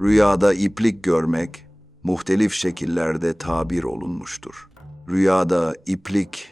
Rüyada iplik görmek muhtelif şekillerde tabir olunmuştur. Rüyada iplik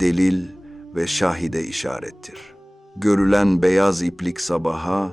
delil ve şahide işarettir. Görülen beyaz iplik sabaha,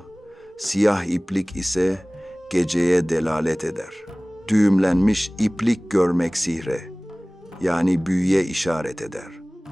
siyah iplik ise geceye delalet eder. Düğümlenmiş iplik görmek sihre, yani büyüye işaret eder.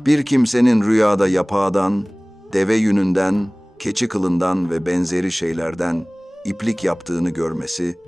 Bir kimsenin rüyada yapağdan, deve yününden, keçi kılından ve benzeri şeylerden iplik yaptığını görmesi,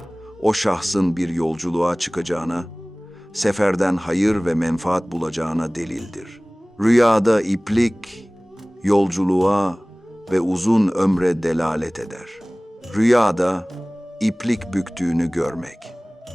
o şahsın bir yolculuğa çıkacağına, seferden hayır ve menfaat bulacağına delildir. Rüyada iplik, yolculuğa ve uzun ömre delalet eder. Rüyada iplik büktüğünü görmek.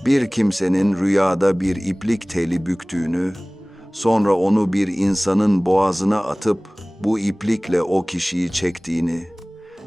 Bir kimsenin rüyada bir iplik teli büktüğünü, sonra onu bir insanın boğazına atıp bu iplikle o kişiyi çektiğini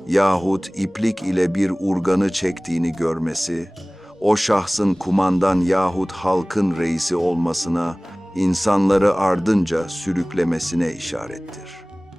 yahut iplik ile bir urganı çektiğini görmesi, o şahsın kumandan yahut halkın reisi olmasına, insanları ardınca sürüklemesine işarettir.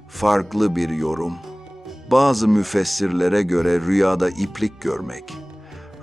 Farklı bir yorum. Bazı müfessirlere göre rüyada iplik görmek,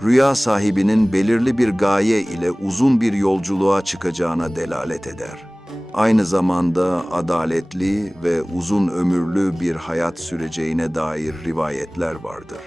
rüya sahibinin belirli bir gaye ile uzun bir yolculuğa çıkacağına delalet eder. Aynı zamanda adaletli ve uzun ömürlü bir hayat süreceğine dair rivayetler vardır.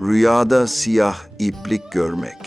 Rüyada siyah iplik görmek,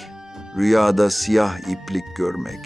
rüyada siyah iplik görmek,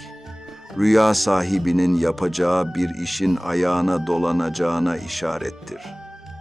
rüya sahibinin yapacağı bir işin ayağına dolanacağına işarettir.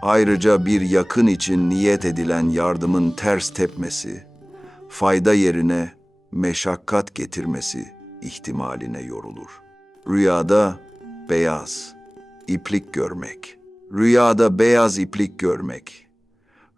Ayrıca bir yakın için niyet edilen yardımın ters tepmesi, fayda yerine meşakkat getirmesi ihtimaline yorulur. Rüyada beyaz iplik görmek. Rüyada beyaz iplik görmek.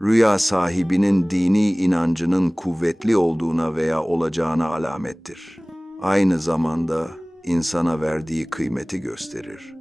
Rüya sahibinin dini inancının kuvvetli olduğuna veya olacağına alamettir. Aynı zamanda insana verdiği kıymeti gösterir.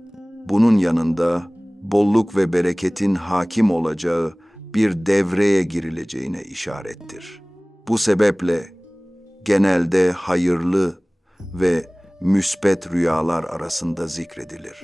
Bunun yanında bolluk ve bereketin hakim olacağı bir devreye girileceğine işarettir. Bu sebeple genelde hayırlı ve müspet rüyalar arasında zikredilir.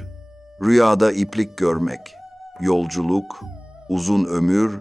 Rüyada iplik görmek, yolculuk, uzun ömür,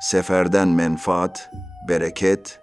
seferden menfaat, bereket,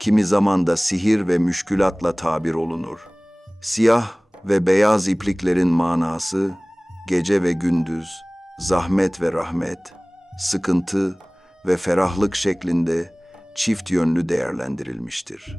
kimi zaman da sihir ve müşkülatla tabir olunur. Siyah ve beyaz ipliklerin manası, gece ve gündüz, zahmet ve rahmet, sıkıntı ve ferahlık şeklinde çift yönlü değerlendirilmiştir.